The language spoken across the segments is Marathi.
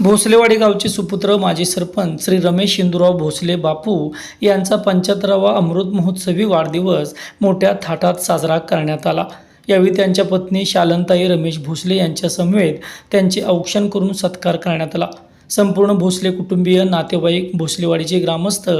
भोसलेवाडी गावचे सुपुत्र माजी सरपंच श्री रमेश इंदुराव भोसले बापू यांचा पंच्याहत्तरावा अमृत महोत्सवी वाढदिवस मोठ्या थाटात साजरा करण्यात आला. यावेळी त्यांच्या पत्नी शालंताई रमेश भोसले यांच्यासमवेत त्यांचे औक्षण करून सत्कार करण्यात आला. संपूर्ण भोसले कुटुंबीय नातेवाईक भोसलेवाडीचे ग्रामस्थ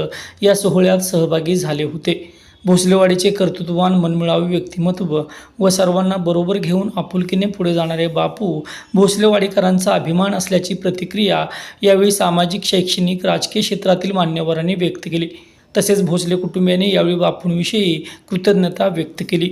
या सोहळ्यात सहभागी झाले होते. भोसलेवाडीचे कर्तृत्ववान मनमिळावी व्यक्तिमत्व व सर्वांना बरोबर घेऊन आपुलकीने पुढे जाणारे बापू भोसलेवाडीकरांचा अभिमान असल्याची प्रतिक्रिया यावेळी सामाजिक शैक्षणिक राजकीय क्षेत्रातील मान्यवरांनी व्यक्त केली. तसेच भोसले कुटुंबियांनी यावेळी बापूंविषयी कृतज्ञता व्यक्त केली.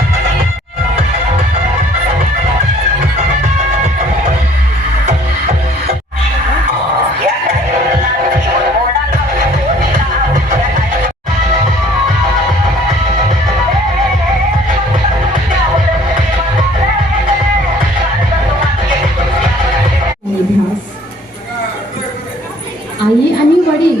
आई आणि वडील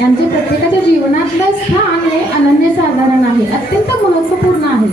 यांचे प्रत्येकाच्या जीवनातलं स्थान हे अनन्यसाधारण आहे अत्यंत महत्त्वपूर्ण आहे.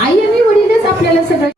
आई आणि वडीलच आपल्याला सगळं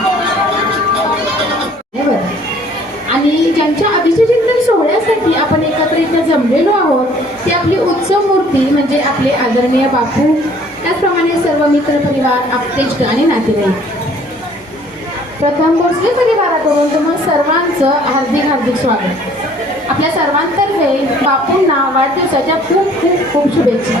भोसले परिवाराकडून तुम्हा सर्वांचं हार्दिक हार्दिक स्वागत. आपल्या सर्वांतर्फे बापूंना वाढदिवसाच्या खूप खूप खूप शुभेच्छा.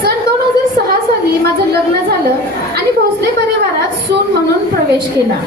सन दोन हजार सहा साली माझं लग्न झालं आणि भोसले परिवारात सून म्हणून प्रवेश केला.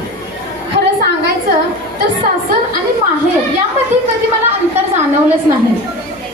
खरं सांगायचं तर सासर आणि माहेर यामध्ये कधी मला अंतर जाणवलंच नाही.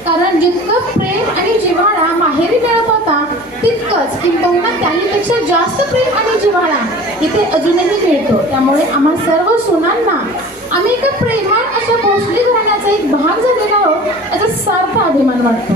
कारण जितकं प्रेम आणि जिव्हाळा माहेरी मिळत होता तितकंच किंबहुना त्याहीपेक्षा जास्त प्रेम आणि जिव्हाळा इथे अजूनही मिळतो त्यामुळे आम्हा सर्व सुनांना आम्ही एका प्रेमळ अशा भोसली घराण्याचा एक भाग झालेला आहोत याचा सार्थ अभिमान वाटतो.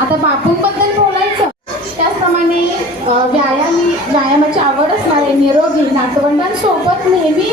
आता बापूंबद्दल बोलायचं त्याचप्रमाणे व्यायामी व्यायामाची आवड असणारे निरोगी नाटवंडांसोबत नेहमी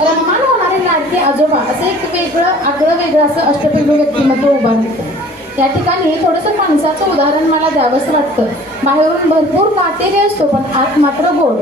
रममान होणारे लाडके आजोबा असं एक वेगळं आगळं वेगळं असं अष्टपैलू व्यक्तिमत्व उभारलं या ठिकाणी थोडंसं माणसाचं उदाहरण मला द्यावंसं वाटतं. बाहेरून भरपूर काटेरी असतो पण आत मात्र गोड.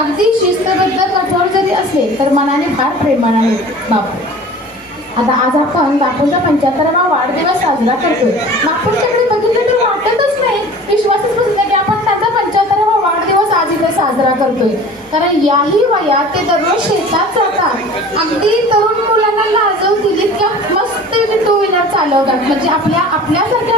अगदी शिस्तबद्ध कठोर जरी असले तर मनाने फार प्रेमाने. बापू आता आज आपण बापूंचा पंच्याहत्तरावा वाढदिवस साजरा करतोय. बापूंच्याकडे बघितलं तर वाटतच नाही. विश्वासच बसत की आपण त्यांचा पंच्याहत्तरावा वाढदिवस आज इथे साजरा करतोय. कारण याही वयात ते दररोज शेतात जातात. अगदी तरुण मुलांना लाजवतील इतक्या मस्त टू व्हीलर चालवतात. म्हणजे आपल्या आपल्यासारख्या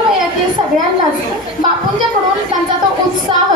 वयातील सगळ्यांनाच बापूंच्याकडून त्यांचा तो उत्साह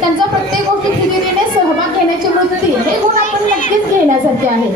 त्यांचा प्रत्येक गोष्टीत खिदिरीने सहभाग घेण्याची वृत्ती हे गुण आपण नक्कीच घेण्यासारखे आहे.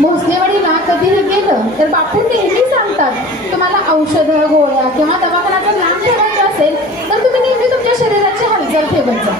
भोसलेवाडीला कधीही गेलं तर बापू नेहमी सांगतात तुम्हाला औषधं गोळ्या किंवा दवाखान्याचा लांब ठेवायचा असेल तर तुम्ही नेहमी तुमच्या शरीराची हालचाल ठेवत जा.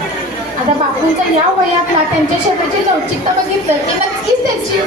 आता बापूंच्या या वयातला त्यांच्या शरीराची लवचिकता बघितलं की नक्कीच त्यांची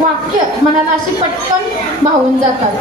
वाक्य मनाला अशी पटकन भावून जातात.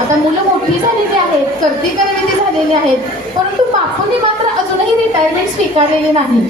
आता मुलं मोठी झालेली आहेत करती करविती झालेली आहेत परंतु बापूंनी मात्र अजूनही रिटायरमेंट स्वीकारलेली नाही.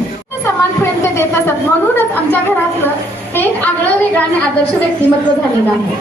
समान प्रेम ते देत असतात म्हणूनच आमच्या घरातलं हे एक आगळं वेगळं आणि आदर्श व्यक्तिमत्व झालेलं आहे.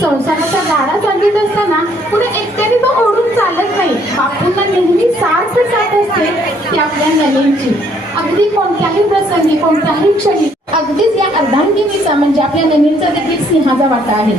संसाराचा गाडा चालवीत असताना पुढे एकट्याने तो ओढून चालत नाही. बापूंना नेहमी साथ साथ असते ती आपल्या नलींची अगदी कोणत्याही प्रसंगी कोणत्याही क्षणी अगदीच या अर्धांगिनीचा म्हणजे आपल्या नलींचा देखील सिंहाचा वाटा आहे.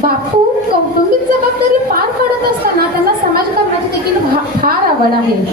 बापू कौटुंबिक जबाबदारी पार पाडत असताना त्यांना समाजकारणाची देखील भा- फार आवड आहे.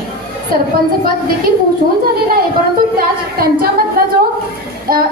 सरपंच पद देखील भूषवून झालेलं आहे परंतु त्या त्यांच्यामधला जो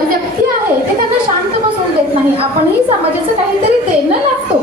व्यक्ती आहे ते त्यांना शांत बसवून देत नाही. आपणही समाजाचं काहीतरी देणं लागतो.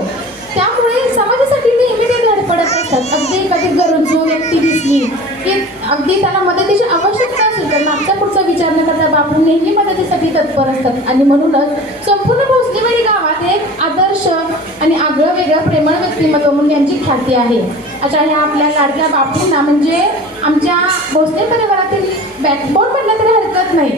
त्यामुळे समाजासाठी नेहमी ते धडपडत असतात. अगदी एखादी गरजू व्यक्ती दिसली की अगदी त्याला मदतीची आवश्यकता असेल तर मागचा पुढचा विचार न करता बापू नेहमी मदतीसाठी तत्पर असतात. आणि म्हणूनच संपूर्ण भोसलेवाडी गावात एक आदर्श आणि आगळं वेगळं प्रेमळ व्यक्तिमत्व म्हणून यांची ख्याती आहे. अशा ह्या आपल्या लाडक्या बापूंना म्हणजे आमच्या भोसले परिवारातील बॅकबोन म्हणलं तरी हरकत नाही.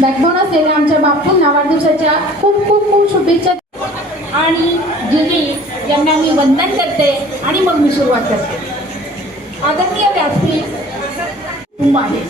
बॅकबोन असलेल्या आमच्या बापूंना वाढदिवसाच्या खूप खूप खूप शुभेच्छा आणि जुली यांना मी वंदन करते आणि मग मी सुरुवात करते. आदरणीय व्यासपीठ कुटुंब आहे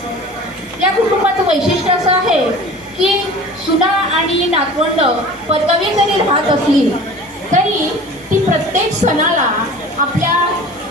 या कुटुंबाचं वैशिष्ट्य असं आहे की सुना आणि नातवंड परगावी जरी राहत असली तरी ती प्रत्येक सणाला आपल्या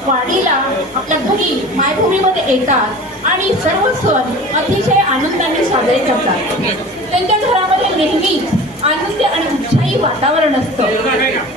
वाडीला आपल्या घरी मायभूमीमध्ये येतात आणि सर्व सण अतिशय आनंदाने साजरे करतात. त्यांच्या घरामध्ये नेहमीच आनंदी आणि उत्साही वातावरण असतं.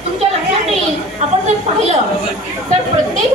तुमच्या लक्षात येईल आपण जर पाहिलं तर प्रत्येक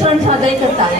सण साजरे करतात.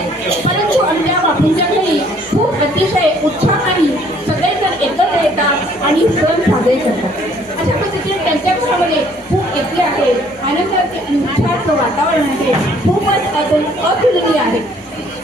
परंतु आमच्या बापूंच्या घरी खूप अतिशय उत्साहाने सगळेजण एकत्र येतात आणि सण साजरे करतात. अशा पद्धतीने त्यांच्या घरामध्ये खूप एकी आहे. आनंदाचे आणि उत्साहाचं वातावरण आहे. खूपच अजून अतुलनीय आहे.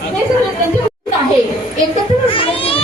हे सगळं त्यांचे आहे. एकत्र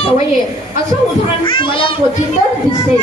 सवय आहे. असं उदाहरण तुम्हाला क्वचितच दिसते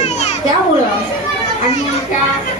त्या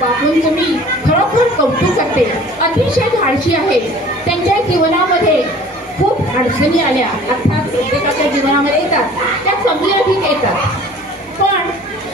त्या तुम्ही मी खरोखर कौतुक करते. अतिशय धाडशी आहे. त्यांच्या जीवनामध्ये खूप अडचणी आल्या. अर्थात प्रत्येकाच्या जीवनामध्ये येतात. त्या कमी अधिक येतात. पण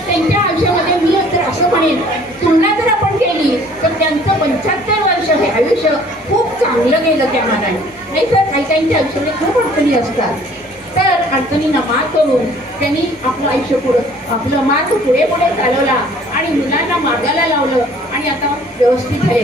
त्यांच्या आयुष्यामध्ये मी तर असं म्हणेन तुलना जर आपण केली तर त्यांचं पंच्याहत्तर वर्ष हे आयुष्य खूप चांगलं गेलं त्या मानाने. नाहीतर काही काहींच्या आयुष्यामध्ये खूप अडचणी असतात. अडचणींना मात करून त्यांनी आपलं आयुष्य पुढं आपलं मार्ग पुढे पुढे चालवला आणि मुलांना मार्गाला लावलं आणि आता व्यवस्थित आहे.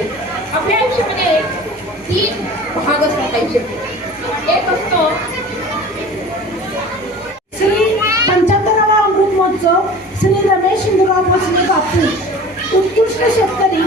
आपल्या आयुष्यामध्ये तीन भाग असतात आयुष्य एक असतो श्री पंच्याहत्तरावा अमृत महोत्सव श्री रमेश इंदुराव भोसले बापू उत्कृष्ट शेतकरी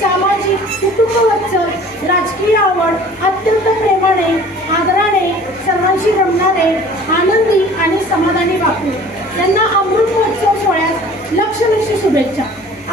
सामाजिक कुटुंबवत्सल राजकीय आवड अत्यंत प्रेमाने आदराने सर्वांशी रमणारे आनंदी आणि समाधानी बापू यांना अमृत महोत्सव सोहळ्यास लक्ष लक्ष शुभेच्छा.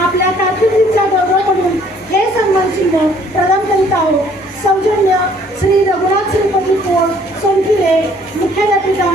आपल्या कारकिर्दीचा गौरव म्हणून हे सन्मान चिन्ह प्रदान करीत आहोत. सौजन्य श्री रघुनाथ श्रीपती पोळ सोनकिले मुख्याध्यापिका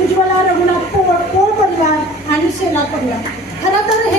उज्ज्वला रघुनाथ पोळ पोळ परिवार आणि शेला परिवार. खरं तर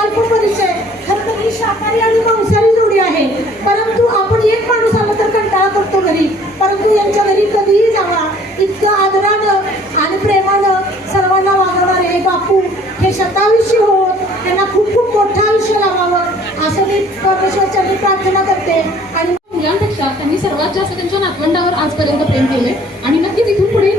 अल्प परिचय खरं तर ही शाकाहारी आणि मांसाहारी जोडी आहे. परंतु आपण एक माणूस आला तर कंटाळा करतो घरी. परंतु यांच्या घरी कधीही जावा. इतकं आदरानं आणि प्रेमानं सर्वांना वागवणारे हे बापू हे शतायुषी होत. त्यांना खूप खूप मोठं आयुष्य लावावं. असं मी परमेश्वरच्या प्रार्थना करते. आणि मुलांपेक्षा त्यांनी सर्वात जास्त त्यांच्या नातवंडावर आजपर्यंत प्रेम केले आणि नक्कीच इथून पुढेही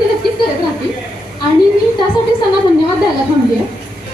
ते नक्कीच करत राहतील आणि मी त्यासाठी त्यांना धन्यवाद द्यायला थांबले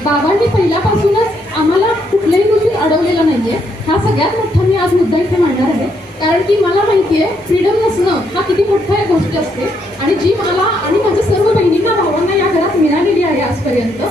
बाबांनी पहिल्यापासूनच आम्हाला कुठल्याही गोष्टीत अडवलेलं नाहीये हा सगळ्यात मोठा मी आज मुद्दा इथे मांडणार आहे कारण की मला माहिती आहे फ्रीडम नसणं हा किती मोठा एक गोष्ट असते आणि जी मला आणि माझ्या सर्व बहिणींना भावांना या घरात मिळालेली आहे आजपर्यंत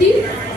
ती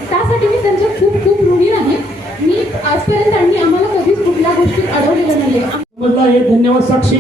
त्यासाठी मी त्यांच्या खूप खूप ऋणी आहे. मी आजपर्यंत त्यांनी आम्हाला कधीच कुठल्या गोष्टीत अडवलेलं नाहीये. मधला धन्यवाद साक्षी.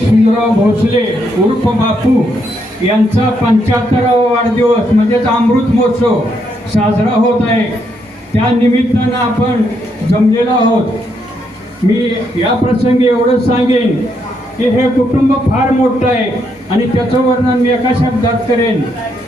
शिंदराव भोसले उर्फ बापू यांचा पंच्याहत्तरावा वाढदिवस म्हणजेच अमृत महोत्सव साजरा होत आहे. त्या निमित्तानं आपण जमलेलो आहोत. मी या प्रसंगी एवढंच सांगेन की हे कुटुंब फार मोठं आहे आणि त्याचं वर्णन मी एका शब्दात करेन.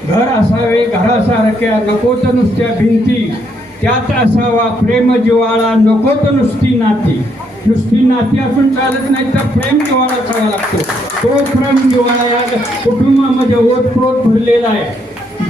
घर असावे घरासारख्या नको तर नुसत्या भिंती. त्यात असावा प्रेम जिव्हाळा नको तर नुसती नाती. नुसती नाती असून चालत नाही तर प्रेम जिवाळा करावा लागतो. तो प्रेम जिवाळा या कुटुंबामध्ये ओतप्रोत भरलेला आहे.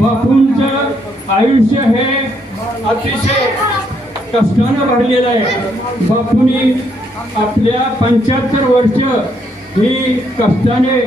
बापूंचं आयुष्य हे अतिशय कष्टानं भरलेलं आहे. बापूंनी आपल्या पंच्याहत्तर वर्ष ही कष्टाने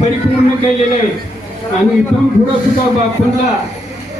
परिपूर्ण केलेले आहेत. आणि इथून पुढं सुद्धा बापूंना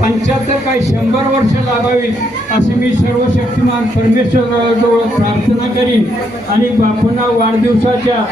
पंच्याहत्तर काय शंभर वर्ष लाभावीत असे मी सर्व शक्तिमान परमेश्वराजवळ प्रार्थना करीन. आणि बापूंना वाढदिवसाच्या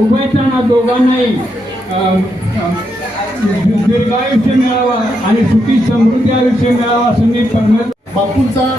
उभयताना दोघांनाही दीर्घायुष्य मिळावा आणि सुखी समृद्धी आयुष्य मिळावा असं मी परमेश्वर बापूंचा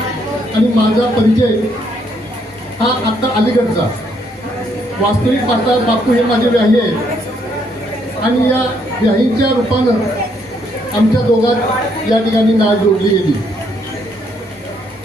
आणि माझा परिचय हा आत्ता अलीकडचा. वास्तविक पाहता बापू हे माझे व्याही आहे आणि या व्याहींच्या रूपानं आमच्या दोघात या ठिकाणी नाळ जोडली गेली.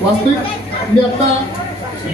वास्तविक मी आता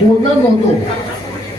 बोलणार नव्हतो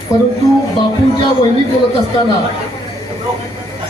परंतु बापूंच्या वहिनी बोलत असताना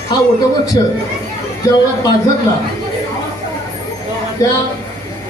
हा वटवृक्ष ज्यावेळेला पाझरला त्या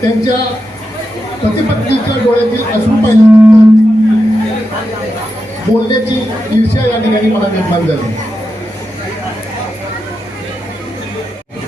त्यांच्या पतिपत्नीच्या डोळ्यातील अश्रू पाहिल्यानंतर बोलण्याची ईर्ष्या या ठिकाणी मला निर्माण झाली.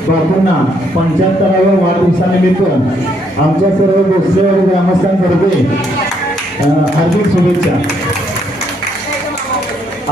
बापूंना पंच्याहत्तराव्या वाढदिवसानिमित्त आमच्या सर्व गोष्टी आणि ग्रामस्थांतर्फे हार्दिक शुभेच्छा.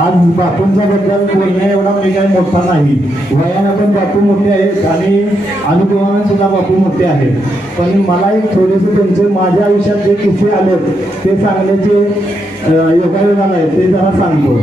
आज बापूंच्या बद्दल बोलण्या एवढा मी काही मोठा नाही. वयानं पण बापू मोठे आहेत आणि अनुभवानं सुद्धा बापू मोठे आहेत. पण मला एक थोडेसे तुमचे माझ्या आयुष्यात जे किस्से आले ते सांगण्याचे योगायोगाला आहे ते जरा सांगतो.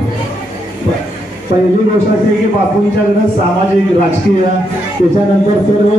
पहिली गोष्ट अशी आहे की बापूंच्याकडं सामाजिक राजकीय त्याच्यानंतर सर्व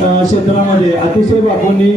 क्षेत्रामध्ये अतिशय बापूंनी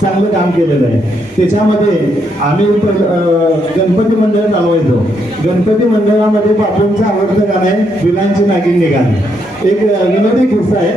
चांगलं काम केलेलं आहे. त्याच्यामध्ये आम्ही गणपती मंडळ चालवायचो. गणपती मंडळामध्ये बापूंचं आवडतं गाणं आहे विलांची नागिन गाणं एक विनोदी किस्सा आहे.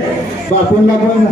बापूंना पण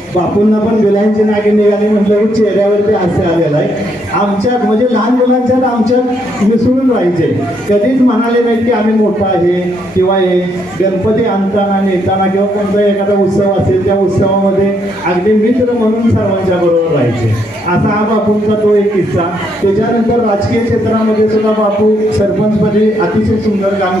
बापूंना पण बिलांची नागे निघाली म्हटलं की चेहऱ्यावरती हास्य आलेलं आहे. आमच्या म्हणजे लहान मुलांच्यात आमच्यात मिसळून राहायचे. कधीच म्हणाले नाहीत की आम्ही मोठा आहे किंवा हे गणपती आणताना नेताना किंवा कोणता एखादा उत्सव असेल त्या उत्सवामध्ये अगदी मित्र म्हणून सर्वांच्या बरोबर राहायचे. असा हा बापूंचा तो एक किस्सा. त्याच्यानंतर राजकीय क्षेत्रामध्ये सुद्धा बापू सरपंचपदी अतिशय सुंदर काम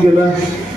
केलं.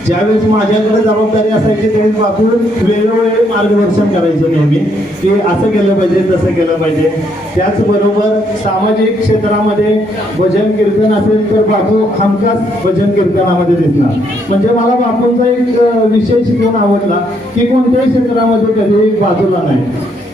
ज्यावेळेस माझ्याकडे जबाबदारी असायची त्यावेळेस बापू वेळोवेळी मार्गदर्शन करायचं नेहमी. की असं केलं पाहिजे तसं केलं पाहिजे. त्याचबरोबर सामाजिक क्षेत्रामध्ये भजन कीर्तन असेल तर बापू हमखास भजन कीर्तनामध्ये दिसणार. म्हणजे मला बापूंचा एक विशेष गुण आवडला की कोणत्याही क्षेत्रामध्ये कधी बाजूला नाही.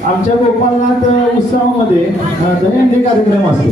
आमच्या गोपालनाथ उत्सवामध्ये अ, दहीहंडी कार्यक्रम असतो.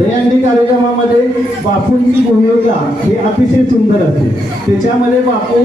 दहीहंडी कार्यक्रमामध्ये बापूंची भूमिका ही अतिशय सुंदर असते. त्याच्यामध्ये बापू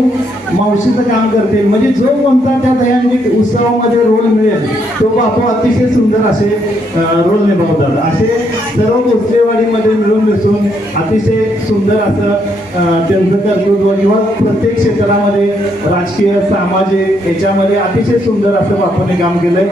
मावशीचं काम करते म्हणजे जो कोणता त्या दहीहंडी उत्सवामध्ये रोल मिळेल तो बापू अतिशय सुंदर असे रोल निभावतात. असे सर्व गोष्टीवाडीमध्ये मिळून मिसळून अतिशय सुंदर असं त्यांचं कर्तृत्व किंवा प्रत्येक क्षेत्रामध्ये राजकीय सामाजिक याच्यामध्ये अतिशय सुंदर असं बापूने काम केलंय.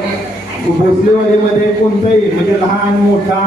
भोसलेवाडीमध्ये कोणताही म्हणजे लहान मोठा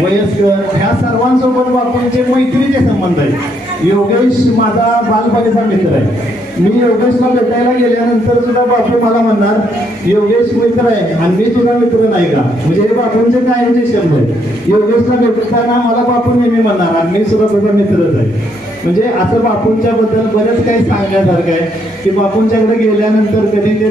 वयस्कर ह्या सर्वांसोबत बापूंचे मैत्रीचे संबंध आहेत. योगेश माझा बालपणीचा मित्र आहे. मी योगेशला भेटायला गेल्यानंतर सुद्धा बापू मला म्हणणार योगेश मित्र आहे आणि मी तुझा मित्र नाही का? म्हणजे हे बापूंचे कायमचे शब्द आहे योगेशला भेटताना मला बापू नेहमी म्हणणार आणि मी सुद्धा तुझा मित्रच आहे. म्हणजे असं बापूंच्या बद्दल बरंच काही सांगण्यासारखं आहे की बापूंच्याकडे गेल्यानंतर कधी ते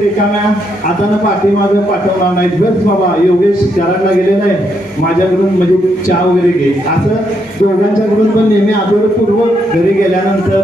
रिकाम्या हातानं पाठीमागं पाठवणार नाहीत. बस बाबा योगेश कराडला गेलेला आहे माझ्याकडून म्हणजे चहा वगैरे घे. असं दोघांच्याकडून पण नेहमी आदरपूर्वक घरी गेल्यानंतर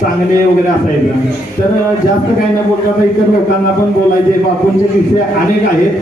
सांगणे वगैरे असायचं. तर जास्त काही न बोलता इतर लोकांना पण बोलायचे. बापूंचे किस्से अनेक आहेत.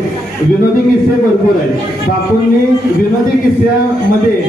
विनोदी किस्से भरपूर आहेत. बापूंनी विनोदी किस्स्यामध्ये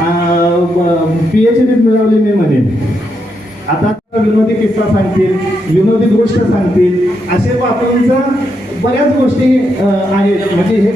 पी एच डी मिळवली मी म्हणेन. आता विनोदी किस्सा सांगतील विनोदी गोष्ट सांगतील असे बापूंचं बऱ्याच गोष्टी आहेत. म्हणजे हे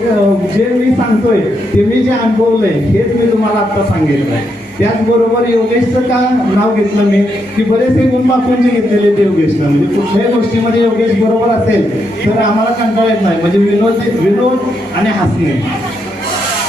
जे मी सांगतोय ते मी जे अनुभवलंय हेच मी तुम्हाला आता सांगितलं त्याचबरोबर योगेशचं का नाव घेतलं मी? की बरेचसे गुण बापूंचे घेतलेले ते योगेशनं म्हणजे कुठल्याही गोष्टीमध्ये योगेश बरोबर असेल तर आम्हाला कंटाळा येत नाही. म्हणजे विनोद विनोद आणि हसणे.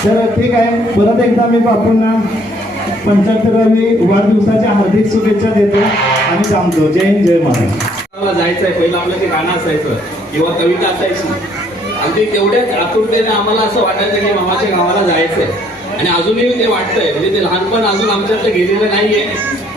तर ठीक आहे परत एकदा मी बापूंना पंच्याहत्तरावी वाढदिवसाच्या हार्दिक शुभेच्छा देतो आणि थांबतो. जय हिंद जय महाराज मला जायचंय पहिलं आपलं ते गाणं असायचं किंवा कविता असायची. अगदी तेवढ्याच आतुरतेने आम्हाला असं वाटायचं की मामाच्या गावाला जायचंय. आणि अजूनही ते वाटतंय म्हणजे ते लहानपण अजून आमच्यातलं गेलेलं नाहीये.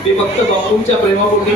ते फक्त बापूंच्या प्रेमापोटी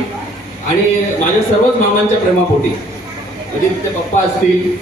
आणि माझ्या सर्वच मामांच्या प्रेमापोटी. म्हणजे तिथे पप्पा असतील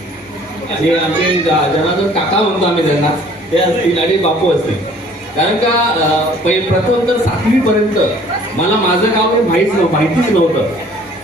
आणि आमचे जनार्दन काका म्हणतो आम्ही त्यांना. ते असतील आणि बापू असतील. कारण का अं, प्रथम तर सातवीपर्यंत मला माझं गाव हे माहीत नव्हतं माहितीच नव्हतं.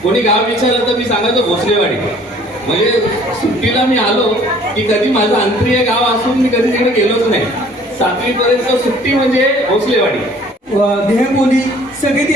कोणी गाव विचारलं तर मी सांगायचो भोसलेवाडी. म्हणजे सुट्टीला मी आलो की कधी माझं अंतरीय गाव असून मी कधी तिकडे गेलोच नाही. सातवीपर्यंत सुट्टी म्हणजे भोसलेवाडी. देहबोली सगळी ती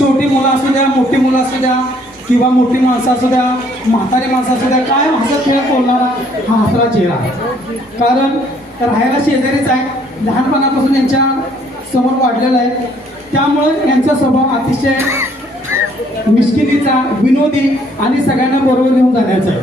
छोटी मुलं असू द्या मोठी मुलं असू द्या किंवा मोठी माणसं असू द्या म्हातारी माणसं असू द्या काय हसत खेळत बोलणारा हा हसरा चेहरा. कारण राहायला शेजारीच आहे. लहानपणापासून यांच्या समोर वाढलेला आहे. त्यामुळे यांचा स्वभाव अतिशय मिश्किलीचा विनोदी आणि सगळ्यांना बरोबर घेऊन जाण्याचा आहे.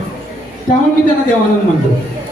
त्यामुळे मी त्यांना देवानंद म्हणतो.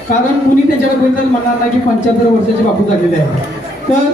कारण कुणी त्याच्याबद्दल म्हणणार नाही की पंच्याहत्तर वर्षाचे बापू झालेले आहे. तर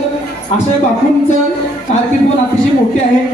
अशा बापूंचं कारकीर्द पण अतिशय मोठी आहे.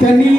त्यांनी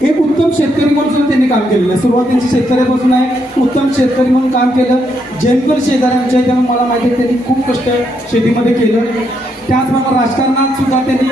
एक उत्तम शेतकरी म्हणून सुद्धा त्यांनी काम केलेलं आहे. सुरुवातीचे शेतकऱ्यापासून आहे उत्तम शेतकरी म्हणून काम केलं. जयंकर शेजाऱ्यांच्या त्यामुळे मला माहिती आहे त्यांनी खूप कष्ट शेतीमध्ये केलं. त्याचबरोबर राजकारणात सुद्धा त्यांनी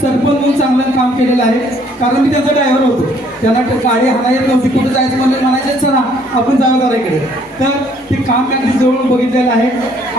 सरपंच म्हणून चांगलं काम केलेलं आहे. कारण मी त्याचा ड्रायव्हर होतो. त्याला गाडी हाणा येत नव्हती कुठे जायचं म्हणलं म्हणायचं चला आपण जाऊ दाराकडे तर ते काम त्यांनी जवळून बघितलेलं आहे.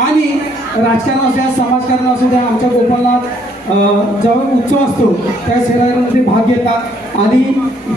आणि राजकारण असू द्या समाजकारण असू द्या आमच्या गोपालनाथ ज्यावेळी उत्सव असतो त्या सेवामध्ये भाग घेतात. आणि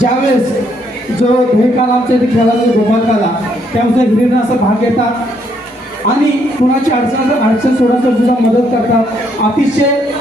ज्यावेळेस जो ध्येयकाला आमच्या इथे खेळाला जो गोपालकाला त्यामध्ये हिरिरीनं असं भाग घेतात. आणि कुणाची अडचण अडचण सोडण्यासाठी सुद्धा मदत करतात. अतिशय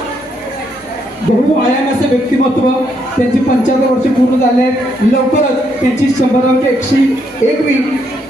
बहुआयामी असं व्यक्तिमत्व त्यांची पंच्याहत्तर वर्ष पूर्ण झाले आहेत. लवकरच त्यांची शंभरावची एकशे एकवी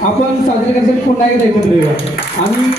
आपण साजरी करण्यासाठी पुन्हा एकदा एकत्र येऊया. आणि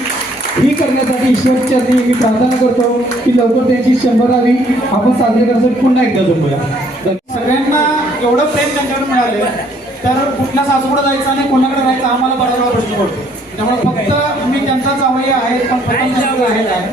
ही करण्यासाठी ईश्वरचरणी मी प्रार्थना करतो की लवकर त्यांची शंभरावी आपण साजरी करतो पुन्हा एकदा जमूया. सगळ्यांना एवढं प्रेम त्यांच्याकडे मिळाले तर कुठल्या सासूकडे जायचं आणि कोणाकडे जायचं आम्हाला बऱ्याच वेळा प्रश्न पडतो. त्यामुळे फक्त मी त्यांचा जावई आहे पण प्रथम आहे.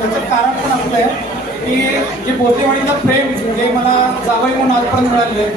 त्याचं कारण पण असलं आहे की जे बोतेवाडीचं प्रेम जे मला जावई म्हणून आजपर्यंत मिळाले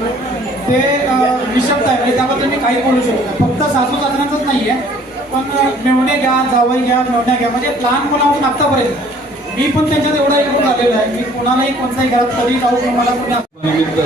ते अं, आहे. म्हणजे त्याबद्दल मी काही बोलू शकतो फक्त सासू सासऱ्यांचंच नाही आहे पण अं, मेवणे घ्या जावई घ्या मेवण्या घ्या. म्हणजे लहानपणापासून आत्तापर्यंत मी पण त्यांच्यात एवढा एकूण झालेलो आहे मी कोणालाही कोणत्याही घरात कधी जाऊ मला कोणी निमित्त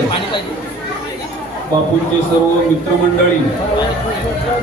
सर्व मित्रमंडळी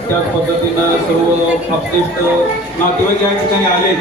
त्याच पद्धतीनं सर्व आपलिष्ट नातेवाईक या ठिकाणी आले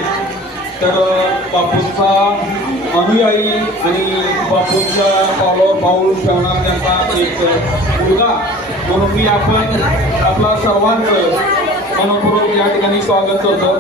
तर बापूंचा अनुयायी आणि बापूंच्या पावलावर पाऊल ठेवणार त्यांचा एक मुलगा. म्हणून मी आपण आपला सर्वांचं मनपूर्वक या ठिकाणी स्वागत करतो.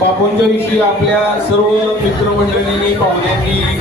बापूंच्या विषयी आपल्या सर्व मित्रमंडळींनी पाहुण्यांनी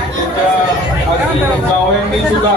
त्यांच्या जावयांनी सुद्धा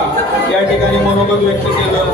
या ठिकाणी मनोगत व्यक्त केलं.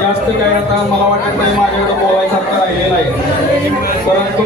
जास्त काय आता मला वाटत नाही माझ्याकडे बोलायसारखं राहिलेलं आहे. परंतु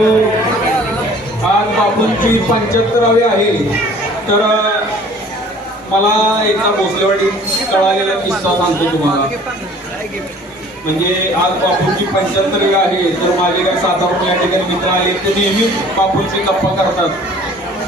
आज बापूंची पंच्याहत्तरावी आहे. तर मला एका भोसलेवाडी कळालेला किस्सा सांगतो तुम्हाला. म्हणजे आज बापूंची पंच्याहत्तरवी आहे तर माझे काही साधारण या ठिकाणी मित्र आले ते नेहमीच बापूंची गप्पा करतात.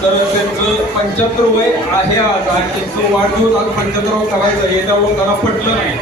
तर त्यांचं पंच्याहत्तर वय आहे आज आणि त्यांचं वाढदिवस आज पंच्याहत्तरावं करायचं आहे त्यावर त्यांना पटलं नाही.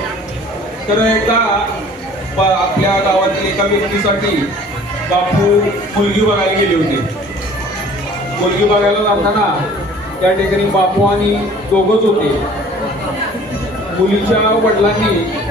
तर एकदा बा- आपल्या गावातील एका व्यक्तीसाठी बापू मुलगी बघायला गेले होते. मुलगी बघायला जाताना त्या ठिकाणी बापू आणि दोघंच होते. मुलीच्या वडिलांनी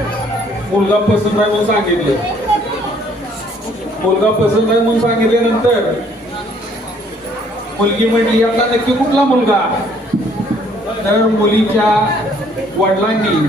मुलगा पसंत आहे म्हणून सांगितले. मुलगा पसंत आहे म्हणून सांगितल्यानंतर मुलगी म्हणली आता नक्की कुठला मुलगा? तर मुलीच्या वडिलांनी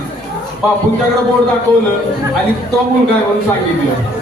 बापूंच्याकडे बोर्ड दाखवलं आणि तो मुलगा आहे म्हणून सांगितलं.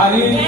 आणि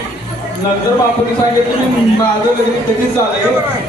नंतर बापूने सांगितलं मी माझं लग्न कधीच झालंय.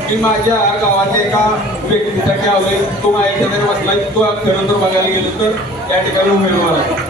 मी माझ्या गावातल्या एका व्यक्तीसाठी आलोय. तो माझ्या ठिकाणी बसलाय. तो खरं तर बघायला गेलो तर त्या ठिकाणी उमेदवार आहे.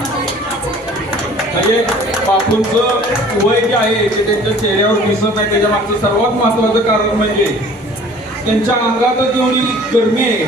म्हणजे बापूंचं वय जे आहे ते त्यांच्या चेहऱ्यावर दिसत नाही त्याच्या मागचं सर्वात महत्वाचं कारण म्हणजे त्यांच्या अंगात एवढी गरमी आहे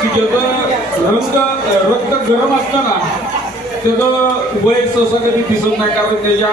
की ज्याचं रक्त रक्त गरम असतं ना त्याचं वय सहसा कधी दिसत नाही कारण त्याच्या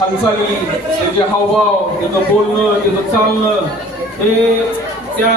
हालचाली त्याचे हावभाव त्याचं बोलणं त्याचं चालणं हे त्या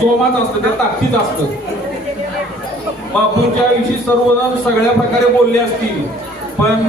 जोमात असतं त्या ताकदीत असतं. बापूंच्या विषयी सर्वजण सगळ्या प्रकारे बोलले असतील पण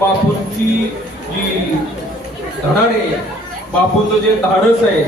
बापूंची जी धडाड आहे बापूंचं जे धाडस आहे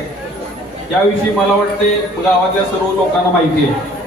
याविषयी मला वाटते गावातल्या सर्व लोकांना माहिती आहे.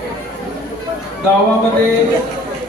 गावामध्ये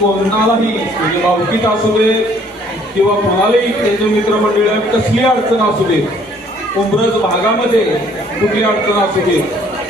कोणालाही म्हणजे भावकीत असू दे किंवा कोणालाही त्यांच्या मित्रमंडळी कसली अडचण असू दे. उमरज भागामध्ये कुठली अडचण असू दे.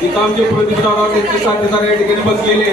इथं आमचे प्रदीप त्यांचे साथीदार या ठिकाणी बसलेले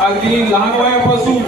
अगदी लहान वयापासून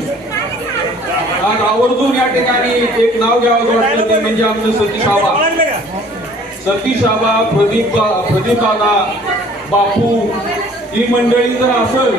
आज आवर्जून या ठिकाणी एक नाव घ्यावं वाटतं ते म्हणजे आमचं सतीश आबा. सतीश आबा प्रदीप प्रदीप दादा बापू ही मंडळी जर असेल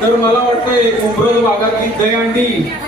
तर मला वाटतंय उमरज भागातली दयांडी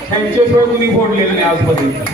ह्यांच्याशिवाय कुणी फोडलेलं नाही आजपर्यंत.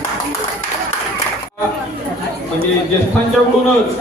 म्हणजे ज्येष्ठांच्याकडूनच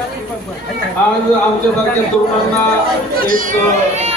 आज आमच्यासारख्या तरुणांना एक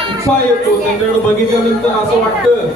उत्साह येतो. त्यांच्याकडे बघितल्यानंतर असं वाटतं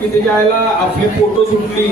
की त्याच्या आईला आपली फोटो सुटली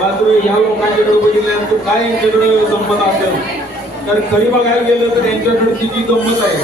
मात्र ह्या लोकांच्याकडे बघितल्यानंतर काय यांच्याकडे संबंध असेल? तर खरी बघायला गेलं तर त्यांच्याकडची जी गंमत आहे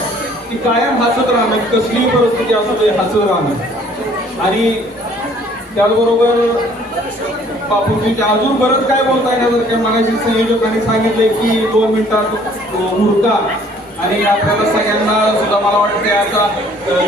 ती कायम हसत राहणं कसलीही परिस्थिती असू दे हसत राहणं आणि त्याचबरोबर बापूजीच्या अजून बरंच काय बोलता येण्यासारख्या मगाशी संयोजकांनी सांगितले की दोन मिनिटात मुर्गा आणि आपल्याला सगळ्यांना सुद्धा मला वाटते आता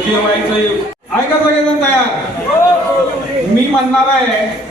जेवायचं ऐका सगळेजण तयार. मी म्हणणार आहे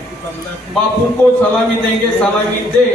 बापू को सलामी देंगे सलामी दे.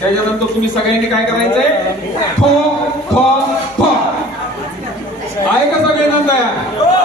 त्याच्यानंतर तुम्ही सगळ्यांनी काय करायचंय? ठो ठो ठो. आहे का सगळेजण तयार.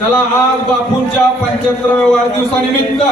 चला आज बापूंच्या पंच्याहत्तराव्या वाढदिवसानिमित्त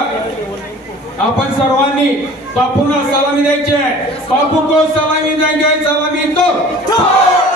आपण सर्वांनी बापूंना सलामी द्यायची आहे. बापू को सलामी देंगे सलामी तो.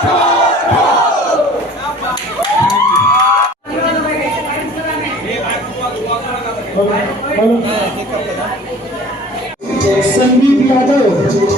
संदीप यादव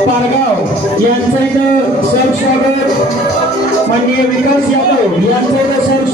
पारगाव यांचं इथं सर स्वागत माननीय विकास यादव यांचं इथं सर